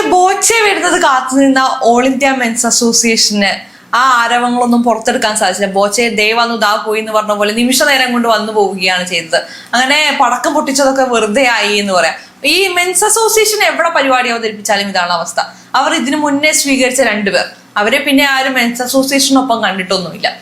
പക്ഷെ ബോച്ചെ വരുന്നത് കാത്തു നിന്ന ഓൾ ഇന്ത്യ മെൻസ് അസോസിയേഷന് ആ ആരവങ്ങളൊന്നും പുറത്തെടുക്കാൻ സാധിച്ചില്ല. ബോച്ചെ ദേവാന്നു ദാ പോയി എന്ന് പറഞ്ഞ പോലെ നിമിഷ നേരം കൊണ്ട് വന്നു പോവുകയാണ് ചെയ്തത്. അങ്ങനെ പടക്കം പൊട്ടിച്ചതൊക്കെ വെറുതെ ആയി എന്ന് പറയാം. ഈ മെൻസ് അസോസിയേഷൻ എവിടെ പരിപാടി അവതരിപ്പിച്ചാലും ഇതാണ് അവസ്ഥ. അവർ ഇതിനു മുന്നേ സ്വീകരിച്ച രണ്ടുപേർ. അവരെ പിന്നെ ആരും മെൻസ് അസോസിയേഷനൊപ്പം കണ്ടിട്ടൊന്നുമില്ല.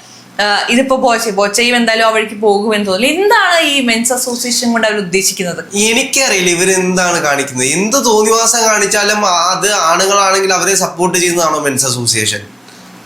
ഇതിപ്പോ ബോച്ചെ ബോച്ചയും എന്തായാലും ആ വഴിക്ക് പോകുമെന്ന് തോന്നുന്നു. എന്താണ് ഈ മെൻസ് അസോസിയേഷൻ കൊണ്ട് അവർ ഉദ്ദേശിക്കുന്നത്? എനിക്കറിയില്ല ഇവർ എന്താണ് കാണിക്കുന്നത്? എന്ത് തോന്നിവാസം കാണിച്ചാലും അത് ആണുങ്ങളാണെങ്കിൽ അവരെ സപ്പോർട്ട് ചെയ്യുന്നതാണോ മെൻസ് അസോസിയേഷൻ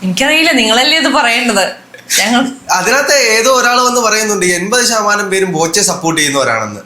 എനിക്കറിയില്ല നിങ്ങളല്ലേ ഇത് പറയേണ്ടത്? ഞങ്ങൾ അതിനകത്ത് ഏതോ ഒരാൾ വന്ന് പറയുന്നുണ്ട് എൺപത് ശതമാനം പേരും ബോച്ചെ സപ്പോർട്ട് ചെയ്യുന്നവരാണെന്ന്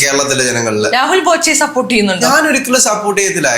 കേരളത്തിലെ ജനങ്ങളിൽ രാഹുൽ ബോച്ചെ സപ്പോർട്ട് ചെയ്യുന്നുണ്ട്? ഞാൻ ഒരിക്കലും സപ്പോർട്ട് ചെയ്യത്തില്ല.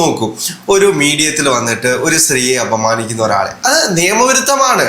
നോക്കൂ. ഒരു മീഡിയത്തിൽ വന്നിട്ട് ഒരു സ്ത്രീയെ അപമാനിക്കുന്ന ഒരാളെ. അത് നിയമവിരുദ്ധമാണ്.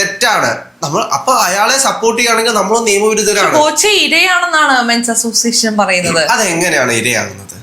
തെറ്റാണ്. നമ്മൾ അപ്പൊ അയാളെ സപ്പോർട്ട് ചെയ്യുകയാണെങ്കിൽ നമ്മൾ നിയമവിരുദ്ധരാണ്. കോച്ച് ഇരയാണെന്നാണ് മെൻസ് അസോസിയേഷൻ പറയുന്നത്. അതെങ്ങനെയാണ് ഇരയാകുന്നത്?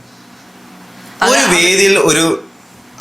ഒരു വേദിയിൽ ഒരു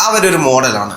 അവരൊരു മോഡലാണ്.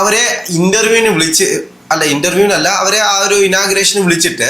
അവരെ ഇന്റർവ്യൂവിന് വിളിച്ച് അല്ല ഇന്റർവ്യൂവിനല്ല അവരെ ആ ഒരു ഇനാഗ്രേഷന് വിളിച്ചിട്ട്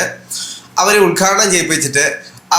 അവരെ ഉദ്ഘാടനം ചെയ്യിപ്പിച്ചിട്ട്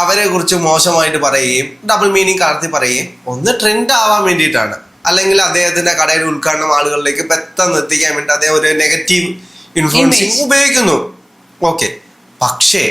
അവരെ കുറിച്ച് മോശമായിട്ട് പറയുകയും ഡബിൾ മീനിങ് കടത്തി പറയുകയും ഒന്ന് ട്രെൻഡ് ആവാൻ വേണ്ടിയിട്ടാണ്. അല്ലെങ്കിൽ അദ്ദേഹത്തിന്റെ കടയുടെ ഉദ്ഘാടനം ആളുകളിലേക്ക് പെട്ടെന്ന് എത്തിക്കാൻ വേണ്ടി അദ്ദേഹം ഒരു നെഗറ്റീവ് ഇൻഫ്ലുവൻസിങ് ഉപയോഗിക്കുന്നു. ഓക്കെ പക്ഷേ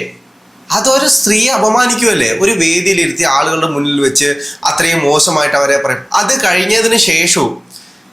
അതൊരു സ്ത്രീയെ അപമാനിക്കുമല്ലേ ഒരു വേദിയിലിരുത്തി ആളുകളുടെ മുന്നിൽ വെച്ച് അത്രയും മോശമായിട്ട് അവരെ പറയും. അത് കഴിഞ്ഞതിന് ശേഷവും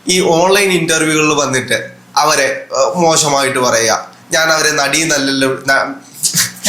ഈ ഓൺലൈൻ ഇന്റർവ്യൂകളിൽ വന്നിട്ട് അവരെ മോശമായിട്ട് പറയുക. ഞാൻ അവരെ നടിയെന്നല്ലല്ലോ ന-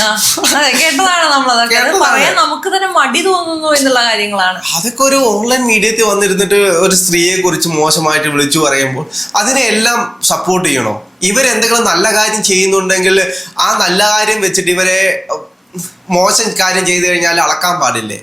ആ, അതെ കേട്ടതാണ് പറയാൻ നമുക്ക് തന്നെ മടി തോന്നുന്നു എന്നുള്ള കാര്യങ്ങളാണ്. അതൊക്കെ ഒരു ഓൺലൈൻ മീഡിയത്തിൽ വന്നിരുന്നിട്ട് ഒരു സ്ത്രീയെ കുറിച്ച് മോശമായിട്ട് വിളിച്ചു പറയുമ്പോൾ അതിനെ എല്ലാം സപ്പോർട്ട് ചെയ്യണോ? ഇവരെന്തെങ്കിലും നല്ല കാര്യം ചെയ്യുന്നുണ്ടെങ്കിൽ ആ നല്ല കാര്യം വെച്ചിട്ട് ഇവരെ മോശം കാര്യം ചെയ്തു കഴിഞ്ഞാൽ അളക്കാൻ പാടില്ലേ?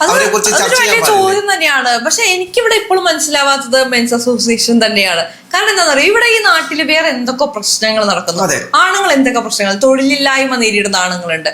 അത് അവരെ കുറിച്ച് ചർച്ച ചെയ്യാൻ ചോദ്യം തന്നെയാണ്. പക്ഷെ എനിക്കിവിടെ ഇപ്പോഴും മനസ്സിലാവാത്തത് മെൻസ് അസോസിയേഷൻ തന്നെയാണ്. കാരണം എന്താ പറയുക ഇവിടെ ഈ നാട്ടിൽ വേറെ എന്തൊക്കെ പ്രശ്നങ്ങൾ നടക്കുന്നു. ആണുങ്ങൾ എന്തൊക്കെ പ്രശ്നങ്ങൾ? തൊഴിലില്ലായ്മ നേരിടുന്ന ആണുങ്ങളുണ്ട്.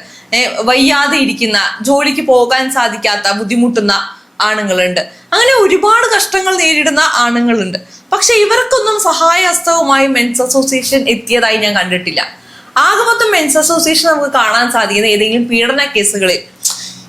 വയ്യാതെ ഇരിക്കുന്ന ജോലിക്ക് പോകാൻ സാധിക്കാത്ത ബുദ്ധിമുട്ടുന്ന ആണുങ്ങളുണ്ട്. അങ്ങനെ ഒരുപാട് കഷ്ടങ്ങൾ നേരിടുന്ന ആണുങ്ങളുണ്ട്. പക്ഷെ ഇവർക്കൊന്നും സഹായഹസ്തവുമായി മെൻസ് അസോസിയേഷൻ എത്തിയതായി ഞാൻ കണ്ടിട്ടില്ല. ആകെ മൊത്തം മെൻസ് അസോസിയേഷൻ നമുക്ക് കാണാൻ സാധിക്കുന്ന ഏതെങ്കിലും പീഡന കേസുകളിൽ.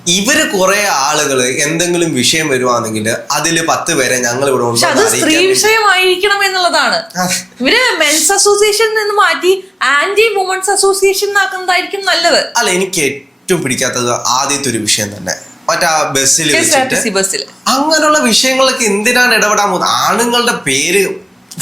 ഇവർ കുറെ ആളുകൾ എന്തെങ്കിലും വിഷയം വരുവാണെങ്കിൽ അതിൽ പത്ത് പേരെ ഞങ്ങൾ ഇവിടെ പക്ഷെ അത് സ്ത്രീ വിഷയമായിരിക്കണം എന്നുള്ളതാണ്. ഇവർ മെൻസ് അസോസിയേഷൻ നിന്ന് മാറ്റി ആന്റി വുമൻസ് അസോസിയേഷൻ ആക്കുന്നതായിരിക്കും നല്ലത്. അല്ല എനിക്ക് ഏറ്റവും പിടിക്കാത്തത് ആദ്യത്തെ ഒരു വിഷയം തന്നെ. മറ്റേ ബസ്സിൽ അങ്ങനെയുള്ള വിഷയങ്ങളൊക്കെ എന്തിനാണ് ഇടപെടാൻ പോകുന്നത്? ആണുങ്ങളുടെ പേര്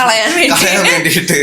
കളയാൻ വേണ്ടിയിട്ട്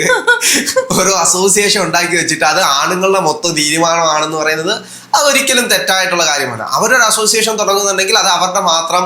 ഒരു അസോസിയേഷൻ ഉണ്ടാക്കി വെച്ചിട്ട് അത് ആണുങ്ങളുടെ മൊത്തം തീരുമാനമാണെന്ന് പറയുന്നത് അതൊരിക്കലും തെറ്റായിട്ടുള്ള കാര്യമാണ് അവരൊരു അസോസിയേഷൻ തുടങ്ങുന്നുണ്ടെങ്കിൽ അത് അവരുടെ മാത്രം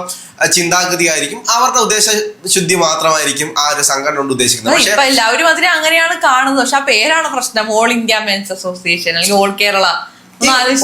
ചിന്താഗതി ആയിരിക്കും അവരുടെ ഉദ്ദേശ ശുദ്ധി മാത്രമായിരിക്കും ആ ഒരു സംഘടന കൊണ്ട് ഉദ്ദേശിക്കുന്നത്. പക്ഷെ എല്ലാവരും അതിനെ അങ്ങനെയാണ് കാണുന്നത്. പക്ഷെ ആ പേരാണ് പ്രശ്നം. ഓൾ ഇന്ത്യ മെൻസ് അസോസിയേഷൻ അല്ലെങ്കിൽ ഓൾ കേരള.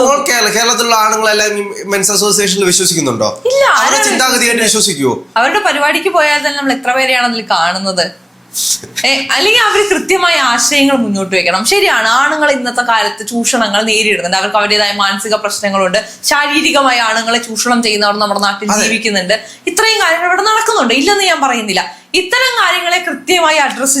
ഓൾ കേരളത്തിലുള്ള ആണുങ്ങളെല്ലാം മെൻസ് അസോസിയേഷനിൽ വിശ്വസിക്കുന്നുണ്ടോ? ഇല്ല, അവരുടെ ചിന്താഗതിയായിട്ട് വിശ്വസിക്കുവോ? അവരുടെ പരിപാടിക്ക് പോയാൽ തന്നെ നമ്മൾ എത്ര പേരെയാണ് അതിൽ കാണുന്നത്? അല്ലെങ്കിൽ അവർ കൃത്യമായ ആശയങ്ങൾ മുന്നോട്ട് വെക്കണം. ശരിയാണ് ആണുങ്ങൾ ഇന്നത്തെ കാലത്ത് ചൂഷണങ്ങൾ നേരിടുന്നുണ്ട്. അവർക്ക് അവരുടേതായ മാനസിക പ്രശ്നങ്ങളുണ്ട്. ശാരീരികമായി ആണുങ്ങളെ ചൂഷണം ചെയ്യുന്നവർ നമ്മുടെ നാട്ടിൽ ജീവിക്കുന്നുണ്ട്. ഇത്രയും കാര്യങ്ങൾ ഇവിടെ നടക്കുന്നുണ്ട്. ഇല്ലെന്ന് ഞാൻ പറയുന്നില്ല. ഇത്തരം കാര്യങ്ങളെ കൃത്യമായി അഡ്രസ്സ്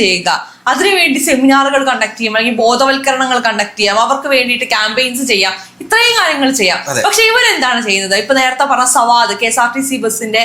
ചെയ്യുക. അതിനുവേണ്ടി സെമിനാറുകൾ കണ്ടക്ട് ചെയ്യാം അല്ലെങ്കിൽ ബോധവൽക്കരണങ്ങൾ കണ്ടക്ട് ചെയ്യാം അവർക്ക് വേണ്ടിയിട്ട് ക്യാമ്പയിൻസ് ചെയ്യാം ഇത്രയും കാര്യങ്ങൾ ചെയ്യാം. പക്ഷെ ഇവരെന്താണ് ചെയ്യുന്നത്? ഇപ്പൊ നേരത്തെ പറഞ്ഞ Savad K S R T C ബസിന്റെ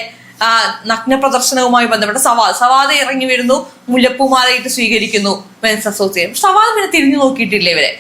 നഗ്ന പ്രദർശനവുമായി ബന്ധപ്പെട്ട സവാദ്. സവാദ് ഇറങ്ങി വരുന്നു മുല്ലപ്പൂമാലയിട്ട് സ്വീകരിക്കുന്നു മെൻസ് അസോസിയേഷൻ സവാദ് പിന്നെ തിരിഞ്ഞു നോക്കിയിട്ടില്ലേ ഇവരെ?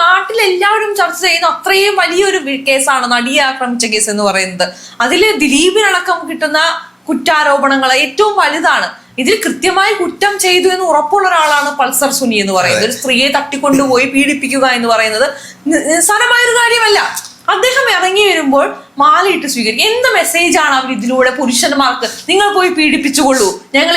നാട്ടിൽ എല്ലാവരും ചർച്ച ചെയ്യുന്ന അത്രയും വലിയൊരു കേസാണ് നടിയെ ആക്രമിച്ച കേസ് എന്ന് പറയുന്നത്. അതിൽ ദിലീപിനടക്കം കിട്ടുന്ന കുറ്റാരോപണങ്ങൾ ഏറ്റവും വലുതാണ്. ഇതിൽ കൃത്യമായി കുറ്റം ചെയ്തു എന്ന് ഉറപ്പുള്ള ഒരാളാണ് പൾസർ സുനി എന്ന് പറയുന്നത്. ഒരു സ്ത്രീയെ തട്ടിക്കൊണ്ടുപോയി പീഡിപ്പിക്കുക എന്ന് പറയുന്നത് നി- നിസ്സാരമായ ഒരു കാര്യമല്ല. അദ്ദേഹം ഇറങ്ങി വരുമ്പോൾ മാലയിട്ട് സ്വീകരിക്കും. എന്ത് മെസ്സേജാണ് അവർ ഇതിലൂടെ പുരുഷന്മാർക്ക്? നിങ്ങൾ പോയി പീഡിപ്പിച്ചുകൊള്ളൂ. ഞങ്ങൾ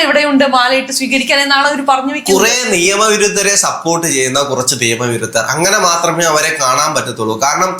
ഇവിടെയുണ്ട് മാലയിട്ട് സ്വീകരിക്കാൻ എന്നാണ് അവർ പറഞ്ഞു കുറെ നിയമവിരുദ്ധരെ സപ്പോർട്ട് ചെയ്യുന്ന കുറച്ച് നിയമവിരുദ്ധർ. അങ്ങനെ മാത്രമേ അവരെ കാണാൻ പറ്റത്തുള്ളൂ. കാരണം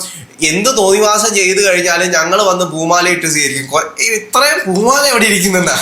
എന്ത് തോന്നിവാസം ചെയ്തു കഴിഞ്ഞാലും ഞങ്ങൾ വന്ന് ഭൂമാലയിട്ട് സ്വീകരിക്കും. ഇത്രയും ഭൂമാല എവിടെ ഇരിക്കുന്നെന്നാ?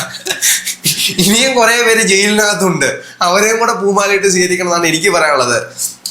ഇനിയും കുറെ പേര് ജയിലിനകത്തുണ്ട്. അവരെയും കൂടെ പൂമാലയിട്ട് സ്വീകരിക്കണം എന്നാണ് എനിക്ക് പറയാനുള്ളത്.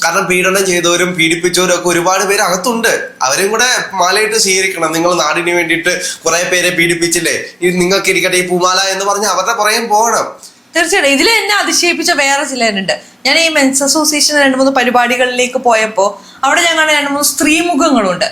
കാരണം പീഡനം ചെയ്തവരും പീഡിപ്പിച്ചവരും ഒക്കെ ഒരുപാട് പേര് അകത്തുണ്ട്. അവരെയും കൂടെ മാലയിട്ട് സ്വീകരിക്കണം. നിങ്ങൾ നാടിന് വേണ്ടിയിട്ട് കുറെ പേരെ പീഡിപ്പിച്ചില്ലേ? നിങ്ങൾക്ക് ഇരിക്കട്ടെ ഈ പൂമാല എന്ന് പറഞ്ഞ് അവരുടെ പുറകെ പോകണം. തീർച്ചയായിട്ടും. ഇതിൽ എന്നെ അതിശയിപ്പിച്ച വേറെ ചിലരുണ്ട് ഞാൻ ഈ മെൻസ് അസോസിയേഷൻ രണ്ട് മൂന്ന് പരിപാടികളിലേക്ക് പോയപ്പോൾ അവിടെ ഞങ്ങളുടെ രണ്ട് മൂന്ന് സ്ത്രീ മുഖങ്ങളുണ്ട്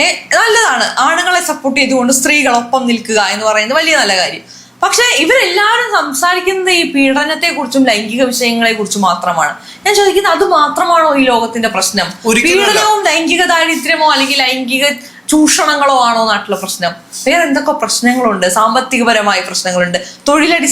ഏ, നല്ലതാണ്. ആണുങ്ങളെ സപ്പോർട്ട് ചെയ്തുകൊണ്ട് സ്ത്രീകളൊപ്പം നിൽക്കുക എന്ന് പറയുന്നത് വലിയ നല്ല കാര്യം. പക്ഷെ ഇവരെല്ലാവരും സംസാരിക്കുന്നത് ഈ പീഡനത്തെ കുറിച്ചും ലൈംഗിക വിഷയങ്ങളെ കുറിച്ചും മാത്രമാണ്. ഞാൻ ചോദിക്കുന്നത് അത് മാത്രമാണോ ഈ ലോകത്തിന്റെ പ്രശ്നം. പീഡനവും ലൈംഗിക ദാരിദ്ര്യമോ അല്ലെങ്കിൽ ലൈംഗിക ചൂഷണങ്ങളോ ആണോ നാട്ടിലെ പ്രശ്നം. വേറെ എന്തൊക്കെ പ്രശ്നങ്ങളുണ്ട്? സാമ്പത്തികപരമായ പ്രശ്നങ്ങളുണ്ട്. തൊഴിലടി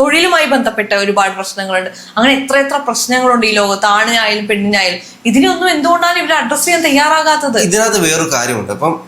തൊഴിലുമായി ബന്ധപ്പെട്ട ഒരുപാട് പ്രശ്നങ്ങളുണ്ട്. അങ്ങനെ എത്ര എത്ര പ്രശ്നങ്ങളുണ്ട് ഈ ലോകത്ത്. ആണിനായാലും പെണ്ണിനായാലും. ഇതിനൊന്നും എന്തുകൊണ്ടാണ് ഇവർ അഡ്രസ് ചെയ്യാൻ തയ്യാറാകാത്തത്? ഇതിനകത്ത് വേറൊരു കാര്യമുണ്ട്. ഇപ്പം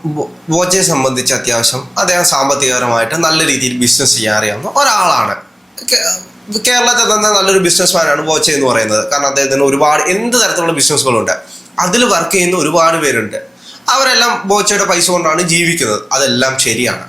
വോച്ചയെ സംബന്ധിച്ച് അത്യാവശ്യം അദ്ദേഹം സാമ്പത്തികപരമായിട്ട് നല്ല രീതിയിൽ ബിസിനസ് ചെയ്യാൻ അറിയാവുന്ന ഒരാളാണ്. കേരളത്തിൽ തന്നെ നല്ലൊരു ബിസിനസ്മാനാണ് വോച്ച എന്ന് പറയുന്നത്. കാരണം അദ്ദേഹത്തിന് ഒരുപാട് എന്ത് തരത്തിലുള്ള ബിസിനസ്സുകളുണ്ട് അതിൽ വർക്ക് ചെയ്യുന്ന ഒരുപാട് പേരുണ്ട്. അവരെല്ലാം ബോച്ചയുടെ പൈസ കൊണ്ടാണ് ജീവിക്കുന്നത്. അതെല്ലാം ശരിയാണ്.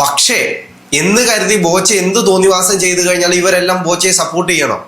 പക്ഷേ എന്ന് കരുതി ബോച്ച എന്ത് തോന്നിവാസം ചെയ്തു കഴിഞ്ഞാൽ ഇവരെല്ലാം ബോച്ചയെ സപ്പോർട്ട് ചെയ്യണം.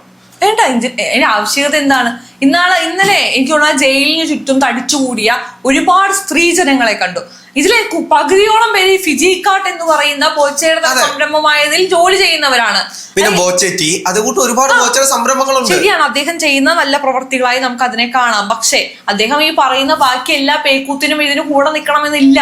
വേണ്ട എന്റെ ആവശ്യകത എന്താണ്? ഇന്നാളെ ഇന്നലെ എനിക്ക് തോന്നുന്നു ജയിലിന് ചുറ്റും തടിച്ചുകൂടിയ ഒരുപാട് സ്ത്രീ ജനങ്ങളെ കണ്ടു. ഇതിലെ പകുതിയോളം പേര് ഫിജി ഫിജിക്കാട്ട് എന്ന് പറയുന്ന ബോച്ചയുടെ സംരംഭമായതിൽ ജോലി ചെയ്യുന്നവരാണ്. പിന്നെ ബോച്ച ടീ അതുകൂട്ട് ഒരുപാട് ബോച്ചയുടെ സംരംഭങ്ങളുണ്ട്. ശരിയാണ്. അദ്ദേഹം ചെയ്യുന്ന നല്ല പ്രവർത്തികളായി നമുക്ക് അതിനെ കാണാം. പക്ഷേ അദ്ദേഹം ഈ പറയുന്ന ബാക്കി എല്ലാ പേക്കൂത്തിനും ഇതിന് കൂടെ നിൽക്കണമെന്നില്ല.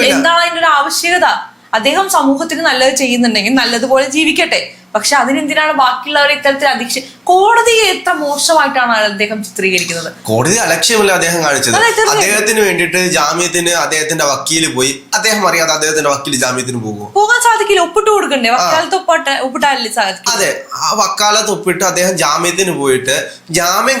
എന്താണ് അതിന്റെ ഒരു ആവശ്യകത? അദ്ദേഹം സമൂഹത്തിന് നല്ലത് ചെയ്യുന്നുണ്ടെങ്കിൽ നല്ലതുപോലെ ജീവിക്കട്ടെ. പക്ഷെ അതിനെന്തിനാണ് ബാക്കിയുള്ളവരെ ഇത്തരത്തിൽ അധീക്ഷ കോടതിയെ എത്ര മോശമായിട്ടാണ് അദ്ദേഹം ചിത്രീകരിക്കുന്നത്? കോടതി അലക്ഷ്യമല്ല അദ്ദേഹം കാണിച്ചത്. അദ്ദേഹത്തിന് വേണ്ടിയിട്ട് ജാമ്യത്തിന് അദ്ദേഹത്തിന്റെ വക്കീൽ പോയി. അദ്ദേഹം അറിയാതെ അദ്ദേഹത്തിന്റെ വക്കീൽ ജാമ്യത്തിന് പോകും പോകാൻ സാധിക്കില്ല. ഒപ്പിട്ട് കൊടുക്കണ്ടേ? വക്കാലത്ത് ഒപ്പിട്ട് ഒപ്പിട്ടാലേ സാധിക്കും? അതെ. ആ വക്കാലത്ത് ഒപ്പിട്ട് അദ്ദേഹം ജാമ്യത്തിന് പോയിട്ട് ജാമ്യം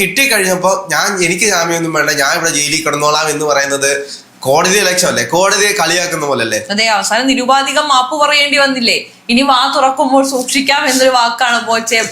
കിട്ടിക്കഴിഞ്ഞപ്പോ ഞാൻ എനിക്ക് ജാമ്യമൊന്നും വേണ്ട. ഞാൻ ഇവിടെ ജയിലിൽ കിടന്നോളാം എന്ന് പറയുന്നത് കോടതി ലക്ഷ്യമല്ലേ കോടതിയെ കളിയാക്കുന്ന പോലെ അല്ലേ അതെ അവസാനം നിരുപാധികം മാപ്പ് പറയേണ്ടി വന്നില്ലേ? ഇനി വാ തുറക്കുമ്പോൾ സൂക്ഷിക്കാം എന്നൊരു വാക്കാണ്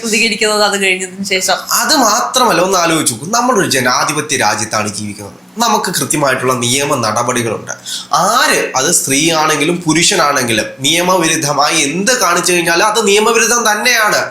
പ്രതികരിക്കുന്നത് അത് കഴിഞ്ഞതിന് ശേഷം. അത് മാത്രമല്ല ഒന്ന് ആലോചിച്ചു നമ്മളൊരു ജനാധിപത്യ രാജ്യത്താണ് ജീവിക്കുന്നത്. നമുക്ക് കൃത്യമായിട്ടുള്ള നിയമ നടപടികളുണ്ട്. ആര്? അത് സ്ത്രീ ആണെങ്കിലും പുരുഷനാണെങ്കിലും നിയമവിരുദ്ധമായി എന്ത് കാണിച്ചു കഴിഞ്ഞാലും അത് നിയമവിരുദ്ധം തന്നെയാണ്.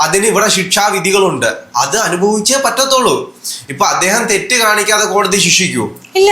അതിന് ഇവിടെ ശിക്ഷാവിധികളുണ്ട്. അത് അനുഭവിച്ചേ പറ്റത്തുള്ളൂ. ഇപ്പൊ അദ്ദേഹം തെറ്റ് കാണിക്കാതെ കോടതി ശിക്ഷിക്കൂ. ഇല്ല.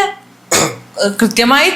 കൃത്യമായി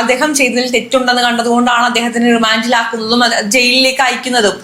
അദ്ദേഹം ചെയ്തതിൽ തെറ്റുണ്ടെന്ന് കണ്ടതുകൊണ്ടാണ് അദ്ദേഹത്തിന് റിമാൻഡിലാക്കുന്നതും ജയിലിലേക്ക് അയക്കുന്നതും.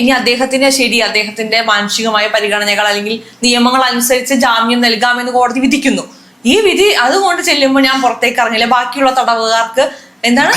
ഇനി അദ്ദേഹത്തിന് ശരി അദ്ദേഹത്തിന്റെ മാനസികമായ പരിഗണനകൾ അല്ലെങ്കിൽ നിയമങ്ങൾ അനുസരിച്ച് ജാമ്യം നൽകാമെന്ന് കോടതി വിധിക്കുന്നു. ഈ വിധി അതുകൊണ്ട് ചെല്ലുമ്പോൾ ഞാൻ പുറത്തേക്ക് ഇറങ്ങില്ല. ബാക്കിയുള്ള തടവുകാർക്ക് എന്താണ്?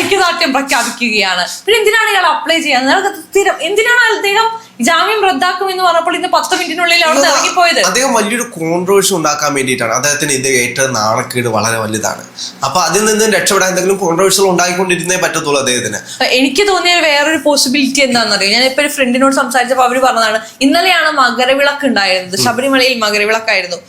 ഐക്യദാർഢ്യം. പ്രഖ്യാപിക്കുകയാണ്. പിന്നെ എന്തിനാണ് ഇയാൾ അപ്ലൈ നിങ്ങൾക്ക് സ്ഥിരം എന്തിനാണ് അദ്ദേഹം ജാമ്യം റദ്ദാക്കും എന്ന് പറഞ്ഞപ്പോൾ ഇന്ന് പത്ത് മിനിറ്റിനുള്ളിൽ അവിടെ ഇറങ്ങിപ്പോയത്? അദ്ദേഹം വലിയൊരു കോൺട്രവേഴ്സി ഉണ്ടാക്കാൻ വേണ്ടിയിട്ടാണ്. അദ്ദേഹത്തിന് ഇത് ഏറ്റവും നാണക്കേട് വളരെ വലുതാണ്. അപ്പൊ അതിൽ നിന്ന് രക്ഷപ്പെടാൻ എന്തെങ്കിലും കോൺട്രവേഴ്സികൾ ഉണ്ടായിക്കൊണ്ടിരുന്നേ പറ്റത്തുള്ളൂ അദ്ദേഹത്തിന്. എനിക്ക് തോന്നിയ വേറൊരു പോസിബിലിറ്റി എന്താണെന്നറിയോ? ഞാൻ ഇപ്പൊ ഒരു ഫ്രണ്ടിനോട് സംസാരിച്ചപ്പോൾ അവർ പറഞ്ഞതാണ് ഇന്നലെയാണ് മകരവിളക്ക് ഉണ്ടായിരുന്നത്. ശബരിമലയിൽ മകരവിളക്കായിരുന്നു.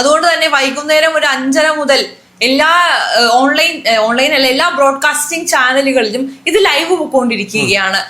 അതുകൊണ്ട് തന്നെ വൈകുന്നേരം ഒരു അഞ്ചര മുതൽ എല്ലാ ഓൺലൈൻ ഓൺലൈൻ അല്ല എല്ലാ ബ്രോഡ്കാസ്റ്റിംഗ് ചാനലുകളിലും ഇത് ലൈവ് പോയിക്കൊണ്ടിരിക്കുകയാണ്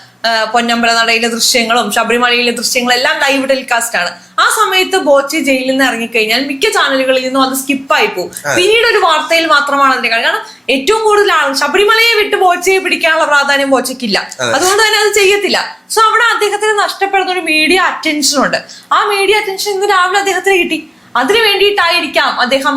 പൊന്നമ്പല നടയിലെ ദൃശ്യങ്ങളും ശബരിമലയിലെ ദൃശ്യങ്ങളും എല്ലാം ലൈവ് ടെലികാസ്റ്റ് ആണ് ആ സമയത്ത് ബോച്ചി ജയിലിൽ നിന്ന് ഇറങ്ങിക്കഴിഞ്ഞാൽ മിക്ക ചാനലുകളിൽ നിന്നും അത് സ്കിപ്പായി പോകും. പിന്നീട് ഒരു വാർത്തയിൽ മാത്രമാണ് അതിന്റെ കാര്യം. കാരണം ഏറ്റവും കൂടുതൽ ആൾ ശബരിമലയെ വിട്ട് ബോച്ചയെ പിടിക്കാനുള്ള പ്രാധാന്യം ബോച്ചയ്ക്കില്ല. അതുകൊണ്ട് തന്നെ അത് ചെയ്യത്തില്ല. സോ അവിടെ അദ്ദേഹത്തിന് നഷ്ടപ്പെടുന്ന ഒരു മീഡിയ അറ്റൻഷൻ ഉണ്ട്. ആ മീഡിയ അറ്റൻഷൻ ഇന്ന് രാവിലെ അദ്ദേഹത്തിന് കിട്ടി. അതിനു വേണ്ടിയിട്ടായിരിക്കാം അദ്ദേഹം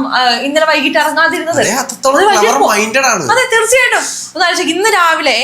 ഇന്നലെ വൈകിട്ട് ഇറങ്ങാതിരുന്നത്. അതെ തീർച്ചയായിട്ടും. ഒന്ന് ആലോചിച്ച് ഇന്ന് രാവിലെ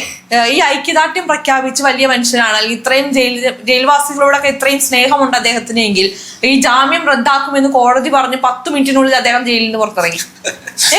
ഈ ഐക്യദാർഢ്യം പ്രഖ്യാപിച്ച് വലിയ മനുഷ്യനാണ്. അല്ലെങ്കിൽ ഇത്രയും ജയിൽ ജയിൽവാസികളോടൊക്കെ ഇത്രയും സ്നേഹമുണ്ട് അദ്ദേഹത്തിന് എങ്കിൽ ഈ ജാമ്യം റദ്ദാക്കുമെന്ന് കോടതി പറഞ്ഞ് പത്ത് മിനിറ്റിനുള്ളിൽ അദ്ദേഹം ജയിലിൽ നിന്ന് പുറത്തിറങ്ങി.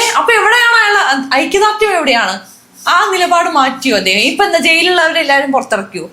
ഏഹ് അപ്പൊ എവിടെയാണ് അയാൾ? ഐക്യദാർഢ്യം എവിടെയാണ്? ആ നിലപാട് മാറ്റിയോ അദ്ദേഹം? ഇപ്പൊ എന്താ ജയിലിലുള്ളവരെല്ലാരും പുറത്തിറക്കിയോ?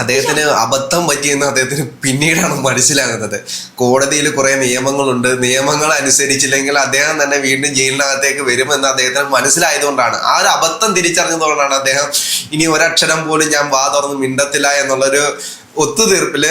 അദ്ദേഹത്തിന് അബദ്ധം പറ്റിയെന്ന് അദ്ദേഹത്തിന് പിന്നീടാണ് മനസ്സിലാകുന്നത്. കോടതിയിൽ കുറെ നിയമങ്ങളുണ്ട്. നിയമങ്ങൾ അനുസരിച്ചില്ലെങ്കിൽ അദ്ദേഹം തന്നെ വീണ്ടും ജയിലിനകത്തേക്ക് വരുമെന്ന് അദ്ദേഹത്തിന് മനസ്സിലായതുകൊണ്ടാണ്. ആ ഒരു അബദ്ധം തിരിച്ചറിഞ്ഞതുകൊണ്ടാണ് അദ്ദേഹം ഇനി ഒരക്ഷരം പോലും ഞാൻ വാ തുറന്ന് മിണ്ടത്തില്ല എന്നുള്ളൊരു ഒത്തുതീർപ്പിൽ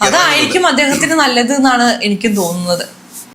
അതായിരിക്കും അദ്ദേഹത്തിന് നല്ലത് എന്നാണ് എനിക്കും തോന്നുന്നത്.